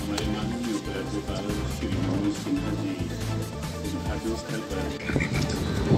हमारे माननीय उपराज्यपाल श्री मनोज सिन्हा जी उद्घाटन स्थल पर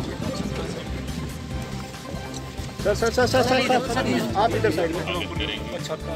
sir sir sir sir sir आप इधर साइड में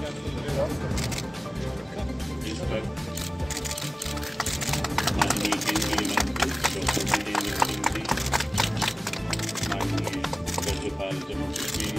माननीय राज्यपाल जम्मू कश्मीर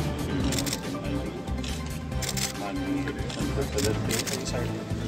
माननीय संसद सदस्य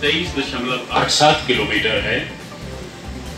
तेईस दशमलव आठ सात किलोमीटर है।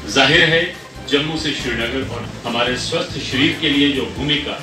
ज़ाहिर है, जम्मू से श्रीनगर और हमारे स्वस्थ शरीर के लिए जो भूमिका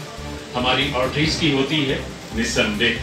हमारी ऑर्ट्रीज की होती है, निसंदेह।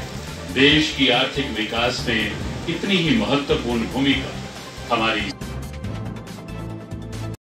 देश की आर्थिक विकास में इतनी ही महत्वपूर्ण भूमिका हमारी